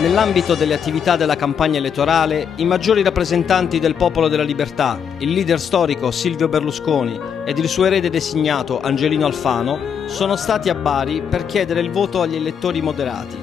Nell'ambito delle attività della campagna elettorale, i maggiori rappresentanti del Popolo della Libertà, il leader storico Silvio Berlusconi ed il suo erede designato Angelino Alfano, sono stati a Bari per chiedere il voto agli elettori moderati.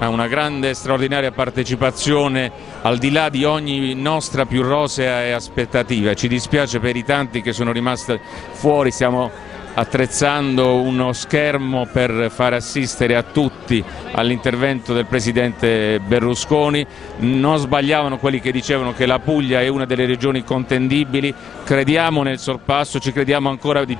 Una grande e straordinaria partecipazione al di là di ogni nostra più rosea aspettativa. Ci dispiace per i tanti che sono rimasti fuori, stiamo attrezzando uno schermo per far assistere a tutti all'intervento del Presidente Berlusconi. Non sbagliavano quelli che dicevano che la Puglia è una delle regioni contendibili, crediamo nel sorpasso, ci crediamo ancora di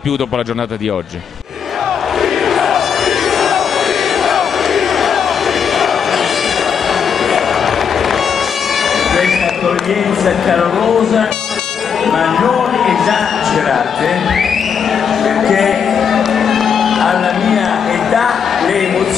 più dopo la giornata di oggi. Questa accoglienza calorosa ma esagerate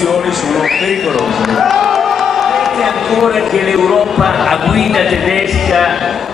emozioni sono pericolose. Vedete ancora che l'Europa a guida tedesca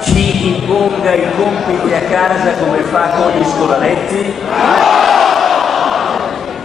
ci imponga i compiti a casa come fa con gli scolaretti?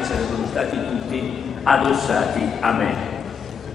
Sarebbero stati tutti addossati a me.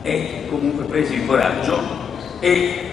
E comunque presi il coraggio e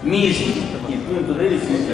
misi il punto del rifiuto.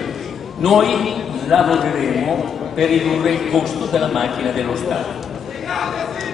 Noi lavoreremo per ridurre il costo della macchina dello Stato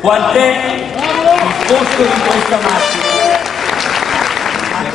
Quant'è il costo di questa macchina?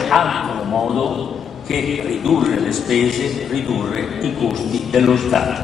Altro modo che ridurre le spese, ridurre i costi dello Stato.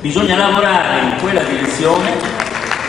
Bisogna lavorare in quella direzione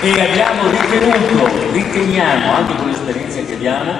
e abbiamo ritenuto, riteniamo anche con l'esperienza che abbiamo,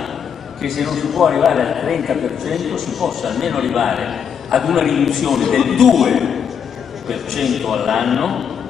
che se non si può arrivare al 30% si possa almeno arrivare ad una riduzione del 2% all'anno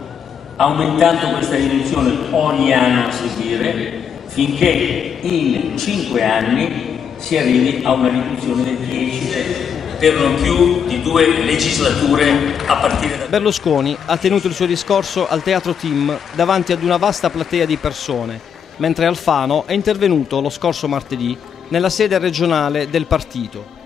aumentando questa riduzione ogni anno a seguire finché in 5 anni si arrivi a una riduzione del 10 per non più di due legislature a partire da... Berlusconi ha tenuto il suo discorso al Teatro Tim davanti ad una vasta platea di persone, mentre Alfano è intervenuto lo scorso martedì nella sede regionale del partito.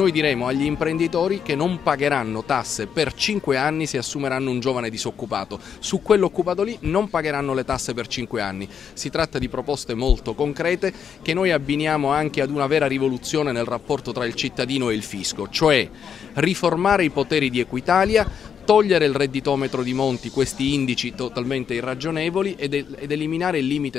Noi diremo agli imprenditori che non pagheranno tasse per 5 anni se assumeranno un giovane disoccupato. Su quell'occupato lì non pagheranno le tasse per 5 anni. Si tratta di proposte molto concrete che noi abbiniamo anche ad una vera rivoluzione nel rapporto tra il cittadino e il fisco, cioè riformare i poteri di Equitalia, togliere il redditometro di Monti, questi indici totalmente irragionevoli ed, ed eliminare il limite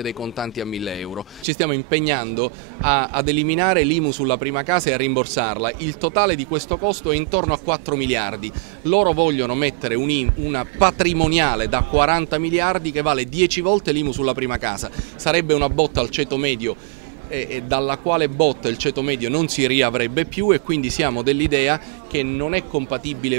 dei contanti a 1000 euro. Ci stiamo impegnando a, ad eliminare l'IMU sulla prima casa e a rimborsarla. Il totale di questo costo è intorno a 4 miliardi. Loro vogliono mettere un, una patrimoniale da 40 miliardi che vale 10 volte l'IMU sulla prima casa. Sarebbe una botta al ceto medio e, dalla quale botta il ceto medio non si riavrebbe più e quindi siamo dell'idea che non è compatibile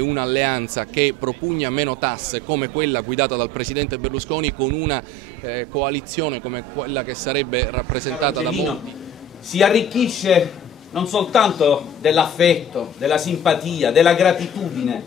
un'alleanza che propugna meno tasse come quella guidata dal Presidente Berlusconi con una eh, coalizione come quella che sarebbe rappresentata da Monti. Si arricchisce non soltanto dell'affetto, della simpatia, della gratitudine,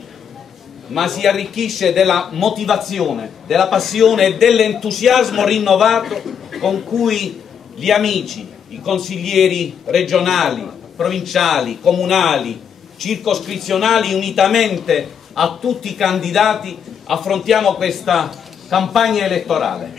ma si arricchisce della motivazione, della passione e dell'entusiasmo rinnovato con cui gli amici, i consiglieri regionali, provinciali, comunali, circoscrizionali, unitamente a tutti i candidati, affrontiamo questa campagna elettorale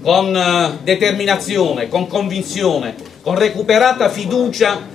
con eh, determinazione, con convinzione, con recuperata fiducia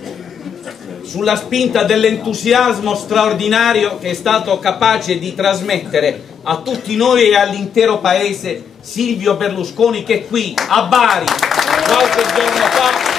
sulla spinta dell'entusiasmo straordinario che è stato capace di trasmettere a tutti noi e all'intero Paese Silvio Berlusconi che qui a Bari qualche giorno fa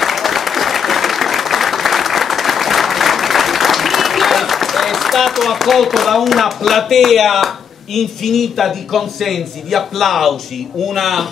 stato accolto da una platea infinita di consensi, di applausi, una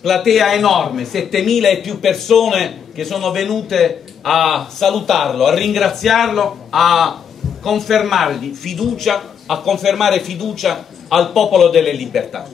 platea enorme, 7.000 e più persone che sono venute a salutarlo, a ringraziarlo, a confermargli fiducia, a confermare fiducia al popolo delle libertà.